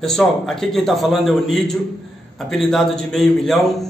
Pessoal, aqui quem está falando é o Nídio, apelidado de meio milhão,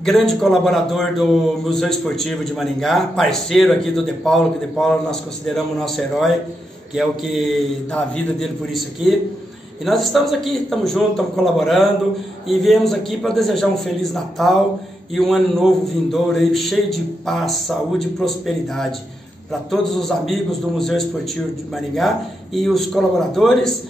grande colaborador do Museu Esportivo de Maringá, parceiro aqui do De Paulo, que De Paulo nós consideramos nosso herói, que é o que dá a vida dele por isso aqui. E nós estamos aqui, estamos juntos, estamos colaborando e viemos aqui para desejar um Feliz Natal e um ano novo vindouro cheio de paz, saúde e prosperidade para todos os amigos do Museu Esportivo de Maringá e os colaboradores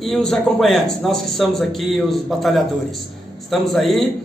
e os acompanhantes, nós que somos aqui os batalhadores. Estamos aí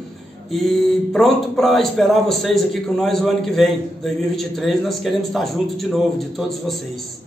e pronto para esperar vocês aqui com nós o ano que vem, 2023, nós queremos estar junto de novo, de todos vocês.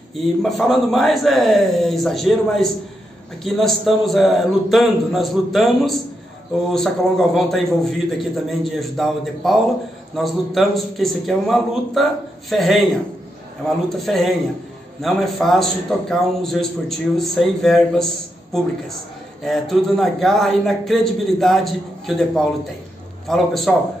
E falando mais é exagero, mas aqui nós estamos é, lutando, nós lutamos, o Sacolão Galvão está envolvido aqui também de ajudar o De Paula, nós lutamos porque isso aqui é uma luta ferrenha, é uma luta ferrenha. Não é fácil tocar um museu esportivo sem verbas públicas. É tudo na garra e na credibilidade que o De Paulo tem. Falou, pessoal.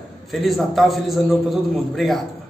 Feliz Natal, feliz ano novo para todo mundo. Obrigado.